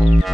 Thank